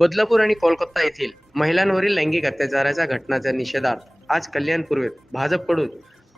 बदलापूर आणि कोलकाता येथील महिलांवरील लैंगिक अत्याचाराच्या घटनाच्या निषेधार्थ आज कल्याण पूर्वेत भाजपकडून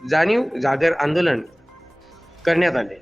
जाणीव जागर आंदोलन करण्यात आले.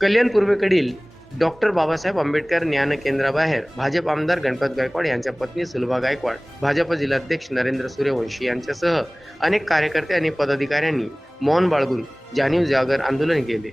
कल्याण पूर्वेकडील डॉक्टर बाबासाहेब आंबेडकर ज्ञान केंद्राबाहेर भाजप आमदार गणपत गायकवाड यांच्या पत्नी सुलभा गायकवाड भाजप जिल्हाध्यक्ष नरेंद्र सूर्यवंशी यांच्यासह अनेक कार्यकर्ते आणि पदाधिकाऱ्यांनी मौन बाळगून जाणीव जागर आंदोलन केले.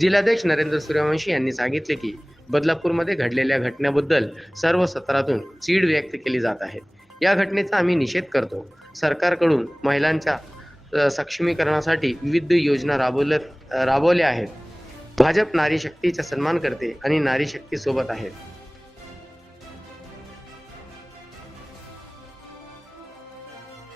जिल्हाध्यक्ष नरेंद्र सूर्यवंशी यांनी सांगितले की बदलापूरमध्ये घडलेल्या घटनेबद्दल सर्व सत्रातून चीड व्यक्त केली जात आहे. या घटनेचा आम्ही निषेध करतो. सरकारकडून महिलांच्या सक्षमीकरणासाठी विविध योजना राबवल्या राबवल्या आहेत. भाजप नारी शक्तीचा सन्मान करते आणि नारी शक्ती सोबत आहे.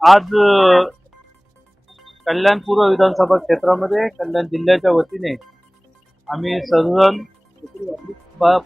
आज कल्याण पूर्व विधानसभा क्षेत्रामध्ये कल्याण जिल्ह्याच्या वतीने आम्ही सर्वजण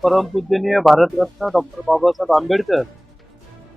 परमपूजनीय भारतरत्न डॉक्टर बाबासाहेब आंबेडकर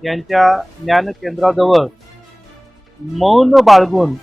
यांच्या ज्ञान केंद्राजवळ मौन बाळगून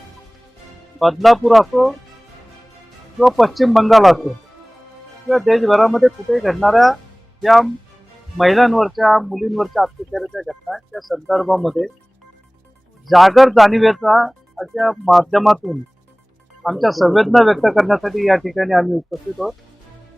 बदलापूर असो किंवा पश्चिम बंगाल असो किंवा देशभरामध्ये कुठेही घडणाऱ्या ज्या महिलांवरच्या मुलींवरच्या अत्याचाराच्या घटना त्या संदर्भामध्ये जागर जाणीवेचा अशा माध्यमातून आमच्या संवेदना व्यक्त करण्यासाठी या ठिकाणी आम्ही उपस्थित आहोत.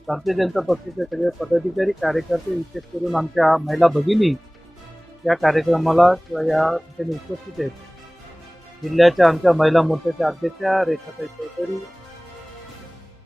भारतीय जनता पक्षाचे सगळे पदाधिकारी कार्यकर्ते विशेष करून आमच्या महिला भगिनी या कार्यक्रमाला किंवा या ठिकाणी उपस्थित आहेत. जिल्ह्याच्या आमच्या महिला मोर्चाच्या अध्यक्षा रेखाताई चौधरी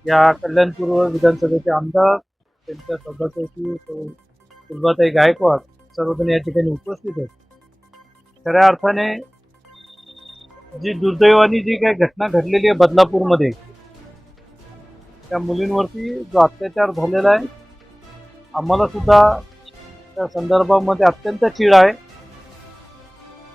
या कल्याणपूर्व विधानसभेचे आमदार त्यांच्या सभापती सौ सुलभाताई गायकवाड सर्वजण या ठिकाणी उपस्थित आहेत. खऱ्या अर्थाने जी दुर्दैवानी जी काही घटना घडलेली आहे बदलापूरमध्ये त्या मुलींवरती जो अत्याचार झालेला आहे आम्हाला सुद्धा त्या संदर्भामध्ये अत्यंत चीड आहे.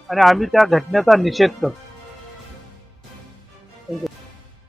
आणि आम्ही त्या घटनेचा निषेध करतो.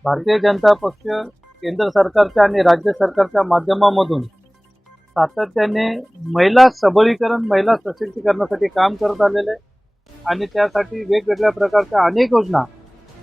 भारतीय जनता पक्ष केंद्र सरकारच्या आणि राज्य सरकारच्या माध्यमामधून सातत्याने महिला सबलीकरण महिला सशक्तीकरणासाठी काम करत आलेलं आहे. आणि त्यासाठी वेगवेगळ्या प्रकारच्या अनेक योजना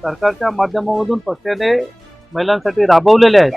सरकारच्या माध्यमामधून पक्षाने महिलांसाठी राबवलेल्या आहेत.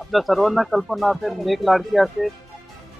आपल्या सर्वांना कल्पना असेल लेख लाडकी असेल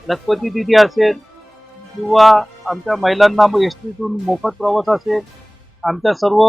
लखपती दिदी असेल किंवा आमच्या महिलांना एस टीतून मोफत प्रवास असेल आमच्या सर्व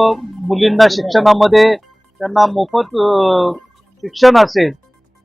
मुलींना शिक्षणामध्ये त्यांना मोफत शिक्षण असेल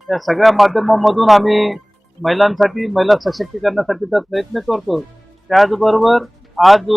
या सगळ्या माध्यमामधून आम्ही महिलांसाठी महिला सशक्तीकरणासाठी तर प्रयत्न करतो त्याचबरोबर आज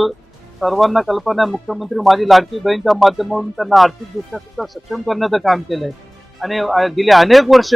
सर्वांना कल्पना आहे मुख्यमंत्री माझी लाडकी बहीणच्या माध्यमातून त्यांना आर्थिकदृष्ट्या सुद्धा सक्षम करण्याचं काम केलं आहे आणि अ, गेली अनेक वर्ष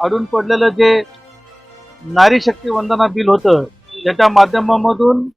अडून पडलेलं जे नारी शक्ती वंदना बिल होतं त्याच्या माध्यमामधून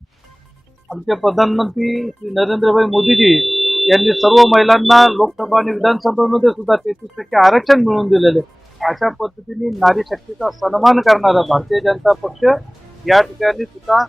आमचे प्रधानमंत्री श्री नरेंद्रभाई मोदीजी यांनी सर्व महिलांना लोकसभा आणि विधानसभेमध्ये सुद्धा तेहतीस टक्के आरक्षण मिळवून दिलेले आहे. अशा पद्धतीने नारी शक्तीचा सन्मान करणारा भारतीय जनता पक्ष या ठिकाणी सुद्धा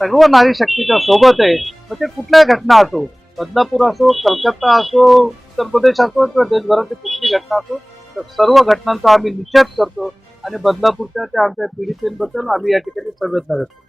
सर्व नारी शक्तीच्या सोबत आहे म्हणजे मग ते कुठल्याही घटना असो बदलापूर असो कलकत्ता असो उत्तर प्रदेश असो किंवा देशभरातली कुठली घटना असो तर सर्व घटनांचा आम्ही निषेध करतो आणि बदलापूरच्या त्या आमच्या पीडितेंबद्दल आम्ही या ठिकाणी संवेदना व्यक्त करतो.